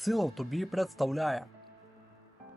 Сила в тобі представляє.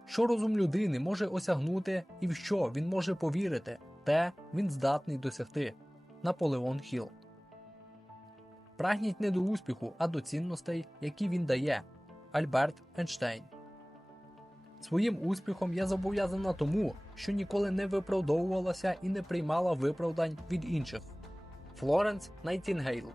Що розум людини може осягнути і в що він може повірити, те він здатний досягти. Наполеон Хіл. Прагніть не до успіху, а до цінностей, які він дає. Альберт Ейнштейн. Своїм успіхом я зобов'язана тому, що ніколи не виправдовувалася і не приймала виправдань від інших. Флоренс Найтінгейл.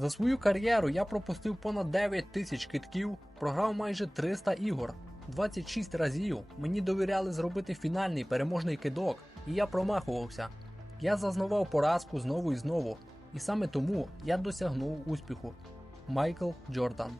За свою кар'єру я пропустив понад 9 тисяч китків, програв майже 300 ігор. 26 разів мені довіряли зробити фінальний переможний кидок, і я промахувався. Я зазнавав поразку знову і знову, і саме тому я досягнув успіху. Майкл Джордан.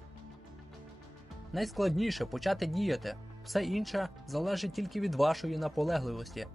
Найскладніше почати діяти. Все інше залежить тільки від вашої наполегливості.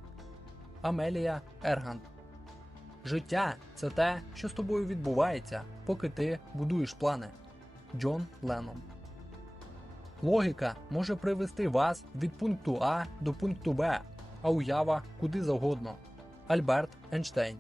Амелія Ерганд. Життя це те, що з тобою відбувається, поки ти будуєш плани. Джон Леннон. Логіка може привести вас від пункту А до пункту Б, а уява куди завгодно. Альберт Ейнштейн.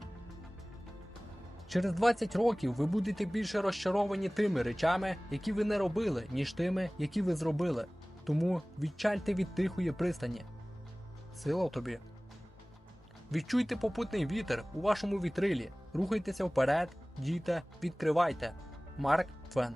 Через 20 років ви будете більше розчаровані тими речами, які ви не робили, ніж тими, які ви зробили. Тому відчальте від тихої пристані. Сила тобі. Відчуйте попутний вітер у вашому вітрилі. Рухайтеся вперед, дійте, відкривайте. Марк Твен.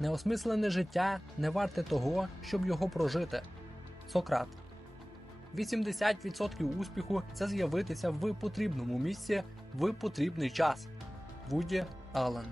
Неосмислене життя не варте того, щоб його прожити. Сократ. 80% успіху це з'явитися в потрібному місці в потрібний час. Вуді Аллен.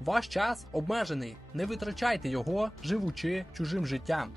Ваш час обмежений. Не витрачайте його, живучи чужим життям.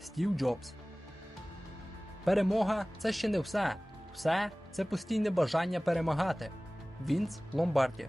Стів Джобс. Перемога це ще не все. Все це постійне бажання перемагати. Вінс Ломбарді.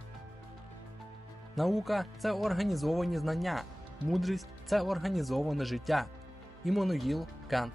Наука це організовані знання. Мудрість це організоване життя. Іммануїл Кант.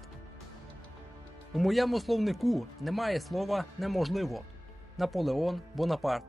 У моєму словнику немає слова неможливо. Наполеон Бонапарт.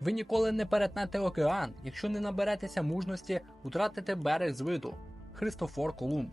Ви ніколи не перетнете океан, якщо не наберетеся мужності втратити берег з виду. Христофор Колумб.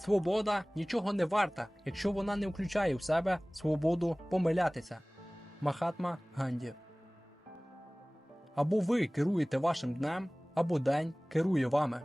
Свобода нічого не варта, якщо вона не включає в себе свободу помилятися. Махатма Ганді. Або ви керуєте вашим днем, або день керує вами.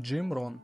Джим Рон.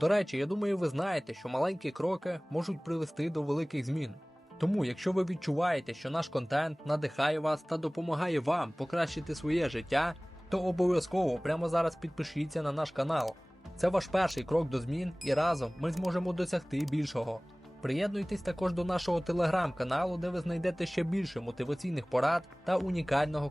До речі, я думаю, ви знаєте, що маленькі кроки можуть привести до великих змін. Тому, якщо ви відчуваєте, що наш контент надихає вас та допомагає вам покращити своє життя, то обов'язково прямо зараз підпишіться на наш канал. Це ваш перший крок до змін, і разом ми зможемо досягти більшого. Приєднуйтесь також до нашого телеграм-каналу, де ви знайдете ще більше мотиваційних порад та унікального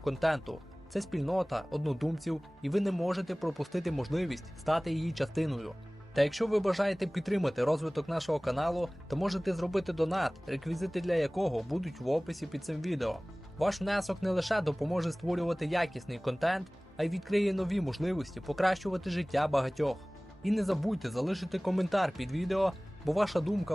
контенту. Це спільнота однодумців, і ви не можете пропустити можливість стати її частиною. Та якщо ви бажаєте підтримати розвиток нашого каналу, то можете зробити донат, реквізити для якого будуть в описі під цим відео. Ваш внесок не лише допоможе створювати якісний контент, а й відкриє нові можливості покращувати життя багатьох. І не забудьте залишити коментар під відео, бо ваша думка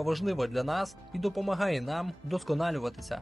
важлива для нас і допомагає нам вдосконалюватися.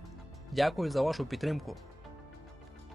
Дякую за вашу підтримку.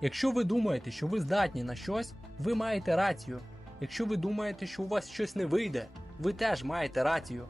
Якщо ви думаєте, що ви здатні на щось, ви маєте рацію. Якщо ви думаєте, що у вас щось не вийде, ви теж маєте рацію.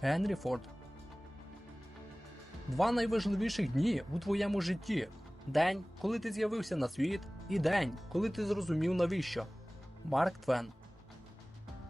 Генрі Форд. Два найважливіших дні у твоєму житті: день, коли ти з'явився на світ, і день, коли ти зрозумів навіщо. Марк Твен.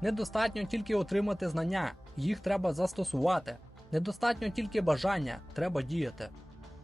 Недостатньо тільки отримати знання, їх треба застосувати. Недостатньо тільки бажання, треба діяти.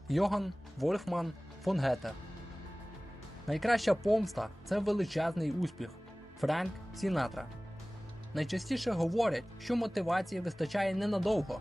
Йоган Вольфман фон Гете. Найкраща помста це величезний успіх. Френк Сінатра. Найчастіше говорять, що мотивації вистачає ненадовго,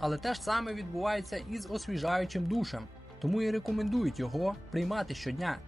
але те ж саме відбувається із освіжаючим душем, тому і рекомендують його приймати щодня.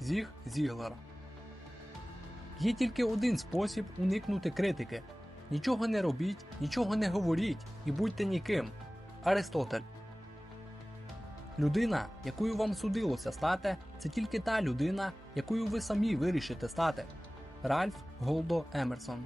Зіг Зіглер. Є тільки один спосіб уникнути критики: нічого не робіть, нічого не говоріть і будьте ніким. Аристотель. Людина, якою вам судилося стати, це тільки та людина, якою ви самі вирішите стати. Ральф Голдо Емерсон.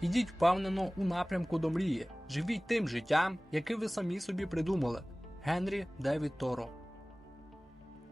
Ідіть впевнено у напрямку до мрії. Живіть тим життям, яке ви самі собі придумали. Генрі Девід Торо.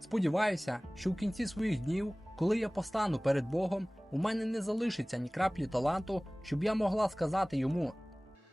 Сподіваюся, що в кінці своїх днів, коли я постану перед Богом, у мене не залишиться ні краплі таланту, щоб я могла сказати йому: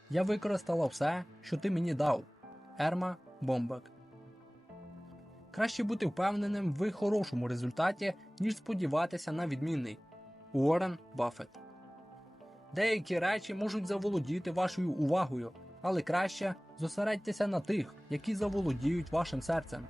Я використала все, що ти мені дав. Ерма Бомбек. Краще бути впевненим в хорошому результаті, ніж сподіватися на відмінний. Уоррен Баффет Деякі речі можуть заволодіти вашою увагою, але краще зосередьтеся на тих, які заволодіють вашим серцем.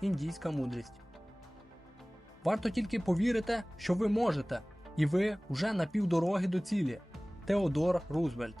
Індійська мудрість. Варто тільки повірити, що ви можете, і ви вже на півдороги до цілі. Теодор Рузвельт.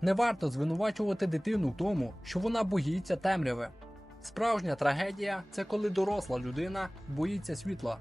Не варто звинувачувати дитину в тому, що вона боїться темряви. Справжня трагедія це коли доросла людина боїться світла.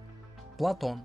Платон.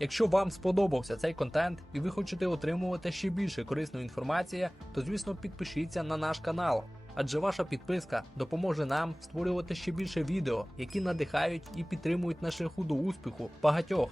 Якщо вам сподобався цей контент і ви хочете отримувати ще більше корисної інформації, то звісно підпишіться на наш канал, адже ваша підписка допоможе нам створювати ще більше відео, які надихають і підтримують на шляху до успіху багатьох.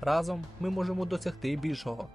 Разом ми можемо досягти більшого.